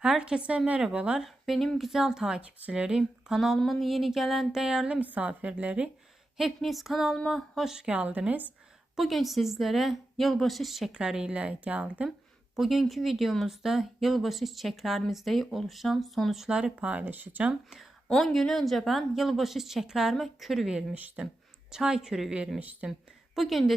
Herkese merhabalar. Benim güzel takipçilerim, kanalımın yeni gelen değerli misafirleri. Hepiniz kanalıma hoş geldiniz. Bugün sizlere yılbaşı çiçekleriyle geldim. Bugünkü videomuzda yılbaşı çiçeklerimizde oluşan sonuçları paylaşacağım. 10 gün önce ben yılbaşı çiçeklerime kür vermiştim. Çay kürü vermiştim. Bugün de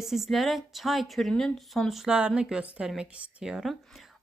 sizlere çay kürünün sonuçlarını göstermek istiyorum.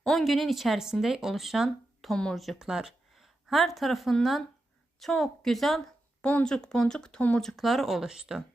10 günün içerisinde oluşan tomurcuklar. Her tarafından çok güzel boncuk boncuk tomurcukları oluştu.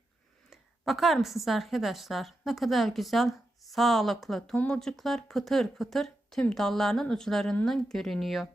Bakar mısınız arkadaşlar? Ne kadar güzel sağlıklı tomurcuklar pıtır pıtır tüm dallarının uçlarından görünüyor.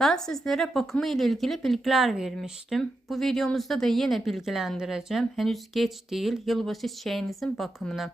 Ben sizlere bakımı ile ilgili bilgiler vermiştim. Bu videomuzda da yine bilgilendireceğim. Henüz geç değil yılbaşı çiçeğinizin bakımını.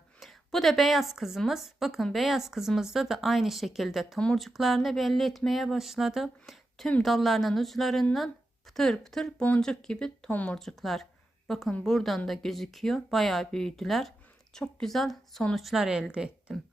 Bu da beyaz kızımız. Bakın beyaz kızımızda da aynı şekilde tomurcuklarını belli etmeye başladı. Tüm dallarının uçlarından pıtır pıtır boncuk gibi tomurcuklar. Bakın buradan da gözüküyor. Bayağı büyüdüler. Çok güzel sonuçlar elde ettim.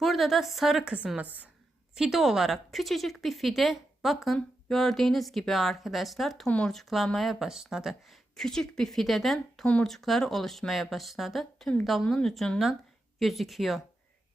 Burada da sarı kızımız. Fide olarak küçücük bir fide. Bakın gördüğünüz gibi arkadaşlar tomurcuklanmaya başladı. Küçük bir fideden tomurcukları oluşmaya başladı. Tüm dalının ucundan gözüküyor.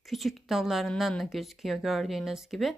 Küçük dallarından da gözüküyor gördüğünüz gibi.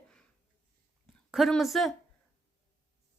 Kırmızı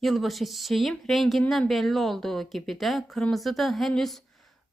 yılbaşı çiçeğim renginden belli olduğu gibi de kırmızı da henüz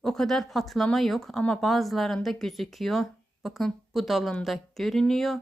o kadar patlama yok ama bazılarında gözüküyor. Bakın bu dalında görünüyor.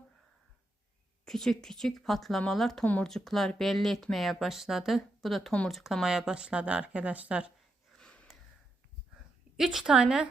Küçük küçük patlamalar, tomurcuklar belli etmeye başladı. Bu da tomurcuklamaya başladı arkadaşlar. 3 tane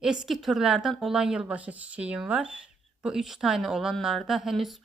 eski türlerden olan yılbaşı çiçeğim var. Bu 3 tane olanlarda henüz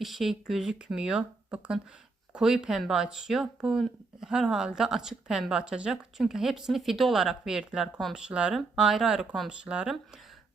bir şey gözükmüyor. Bakın koyu pembe açıyor. Bu herhalde açık pembe açacak. Çünkü hepsini fide olarak verdiler komşularım. Ayrı ayrı komşularım.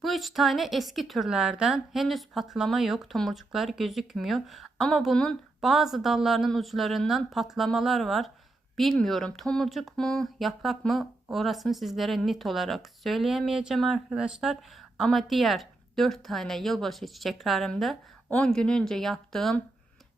Bu üç tane eski türlerden henüz patlama yok. Tomurcuklar gözükmüyor. Ama bunun bazı dallarının uçlarından patlamalar var. Bilmiyorum tomurcuk mu yaprak mı orasını sizlere net olarak söyleyemeyeceğim arkadaşlar. Ama diğer 4 tane yılbaşı çiçeklerimde 10 gün önce yaptığım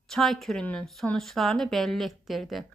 çay kürünün sonuçlarını belli ettirdi.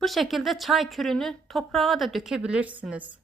Bu şekilde çay kürünü toprağa da dökebilirsiniz.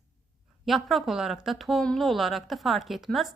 Yaprak olarak da tohumlu olarak da fark etmez.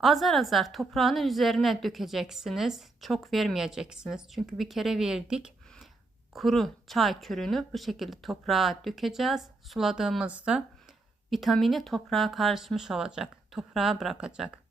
Azar azar toprağın üzerine dökeceksiniz. Çok vermeyeceksiniz. Çünkü bir kere verdik kuru çay kürünü bu şekilde toprağa dökeceğiz. Suladığımızda vitamini toprağa karışmış olacak. Toprağa bırakacak.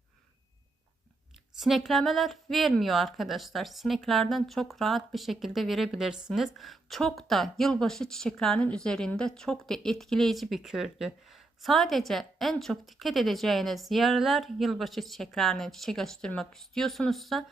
Sineklemeler vermiyor arkadaşlar. Sineklerden çok rahat bir şekilde verebilirsiniz. Çok da yılbaşı çiçeklerinin üzerinde çok da etkileyici bir kürdü. Sadece en çok dikkat edeceğiniz yerler yılbaşı çiçeklerini çiçek açtırmak istiyorsunuzsa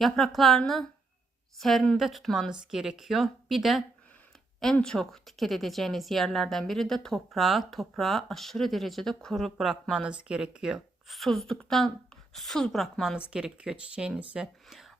yapraklarını serinde tutmanız gerekiyor. Bir de en çok dikkat edeceğiniz yerlerden biri de toprağı. Toprağı aşırı derecede kuru bırakmanız gerekiyor. Suzluktan suz bırakmanız gerekiyor çiçeğinizi.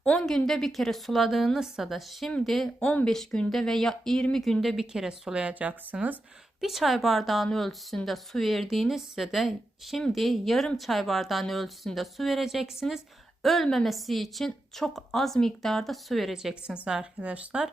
10 günde bir kere suladığınızsa da şimdi 15 günde veya 20 günde bir kere sulayacaksınız. Bir çay bardağının ölçüsünde su verdiğinizse de şimdi yarım çay bardağının ölçüsünde su vereceksiniz ölmemesi için çok az miktarda su vereceksiniz arkadaşlar.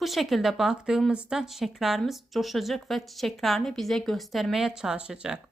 Bu şekilde baktığımızda çiçeklerimiz coşacak ve çiçeklerini bize göstermeye çalışacak.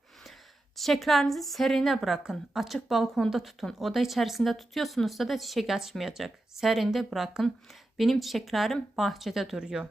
Çiçeklerinizi serine bırakın. Açık balkonda tutun. Oda içerisinde tutuyorsunuzsa da çiçek açmayacak. Serinde bırakın. Benim çiçeklerim bahçede duruyor.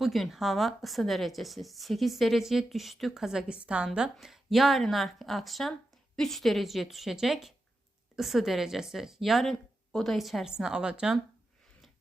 Bugün hava ısı derecesi 8 dereceye düştü Kazakistan'da. Yarın akşam 3 dereceye düşecek ısı derecesi. Yarın oda içerisine alacağım.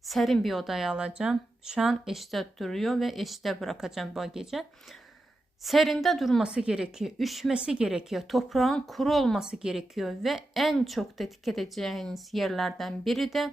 Serin bir odaya alacağım. Şu an eşte duruyor ve eşte bırakacağım bu gece. Serinde durması gerekiyor. Üşmesi gerekiyor. Toprağın kuru olması gerekiyor. Ve en çok da dikkat edeceğiniz yerlerden biri de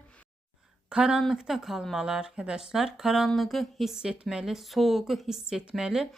karanlıkta kalmalı arkadaşlar. Karanlığı hissetmeli. Soğuğu hissetmeli.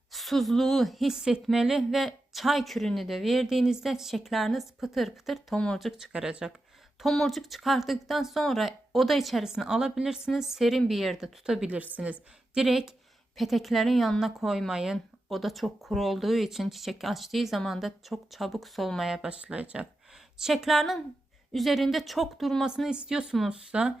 Suzluğu hissetmeli ve çay kürünü de verdiğinizde çiçekleriniz pıtır pıtır tomurcuk çıkaracak. Tomurcuk çıkarttıktan sonra oda içerisine alabilirsiniz. Serin bir yerde tutabilirsiniz. Direkt peteklerin yanına koymayın. O da çok kuru olduğu için çiçek açtığı zaman da çok çabuk solmaya başlayacak. Çiçeklerin Üzerinde çok durmasını istiyorsunuzsa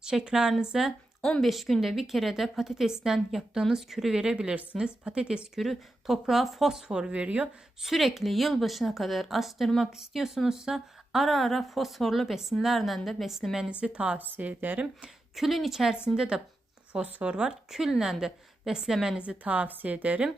çiçeklerinize 15 günde bir kere de patatesten yaptığınız kürü verebilirsiniz. Patates kürü toprağa fosfor veriyor. Sürekli yılbaşına kadar astırmak istiyorsunuzsa ara ara fosforlu besinlerle de beslemenizi tavsiye ederim. Külün içerisinde de fosfor var. Külle de beslemenizi tavsiye ederim.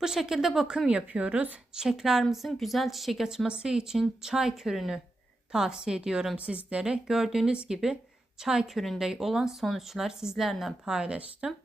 Bu şekilde bakım yapıyoruz. Çiçeklerimizin güzel çiçek açması için çay körünü tavsiye ediyorum sizlere. Gördüğünüz gibi çay köründe olan sonuçlar sizlerle paylaştım.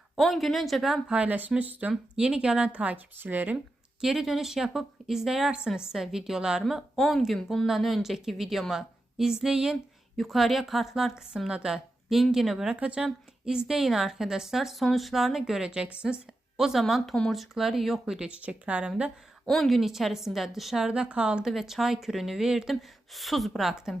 10 gün önce ben paylaşmıştım. Yeni gelen takipçilerim geri dönüş yapıp izleyersinizse videolarımı 10 gün bundan önceki videomu izleyin. Yukarıya kartlar kısmına da linkini bırakacağım. İzleyin arkadaşlar. Sonuçlarını göreceksiniz. O zaman tomurcukları yok idi çiçeklerimde. 10 gün içerisinde dışarıda kaldı ve çay kürünü verdim. Suz bıraktım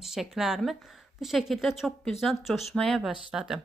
çiçeklerimi. Bu şekilde çok güzel coşmaya başladı.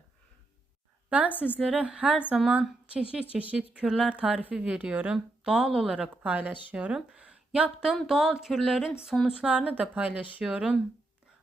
Ben sizlere her zaman çeşit çeşit kürler tarifi veriyorum. Doğal olarak paylaşıyorum. Yaptığım doğal kürlerin sonuçlarını da paylaşıyorum.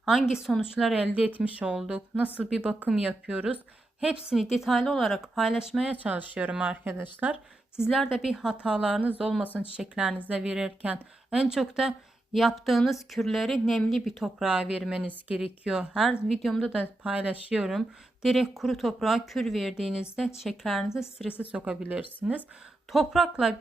Hangi sonuçlar elde etmiş olduk, nasıl bir bakım yapıyoruz. Hepsini detaylı olarak paylaşmaya çalışıyorum arkadaşlar. Sizler de bir hatalarınız olmasın çiçeklerinizde verirken. En çok da yaptığınız kürleri nemli bir toprağa vermeniz gerekiyor. Her videomda da paylaşıyorum. Direkt kuru toprağa kür verdiğinizde çiçeklerinizi strese sokabilirsiniz. Toprakla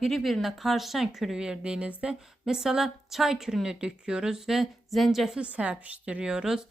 birbirine karışan kürü verdiğinizde mesela çay kürünü döküyoruz ve zencefil serpiştiriyoruz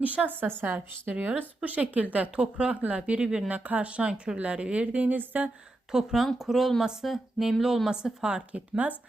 nişasta serpiştiriyoruz. Bu şekilde toprakla birbirine karışan kürleri verdiğinizde toprağın kuru olması, nemli olması fark etmez.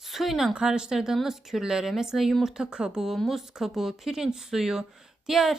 Suyla karıştırdığınız kürleri mesela yumurta kabuğu, muz kabuğu, pirinç suyu, diğer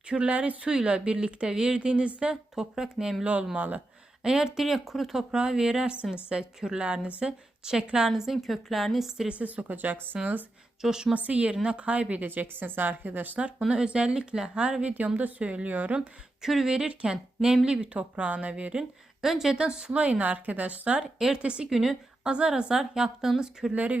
kürleri suyla birlikte verdiğinizde toprak nemli olmalı. Eğer direkt kuru toprağa verirsinizse kürlerinizi, çiçeklerinizin köklerini strese sokacaksınız coşması yerine kaybedeceksiniz arkadaşlar. Bunu özellikle her videomda söylüyorum. Kür verirken nemli bir toprağına verin. Önceden sulayın arkadaşlar. Ertesi günü azar azar yaptığınız kürleri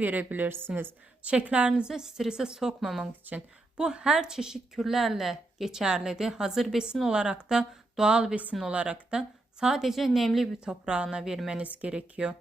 verebilirsiniz. Çeklerinizi strese sokmamak için. Bu her çeşit kürlerle geçerlidir. Hazır besin olarak da doğal besin olarak da sadece nemli bir toprağına vermeniz gerekiyor.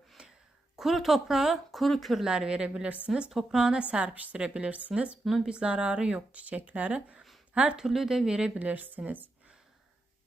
Kuru toprağa kuru kürler verebilirsiniz. Toprağına serpiştirebilirsiniz. Bunun bir zararı yok çiçeklere. Her türlü de verebilirsiniz.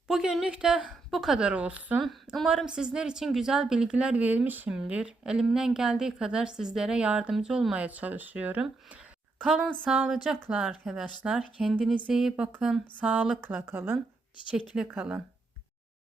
Bugünlük de bu kadar olsun. Umarım sizler için güzel bilgiler vermişimdir. Elimden geldiği kadar sizlere yardımcı olmaya çalışıyorum. Kalın sağlıcakla arkadaşlar. Kendinize iyi bakın. Sağlıkla kalın. Çiçekli kalın.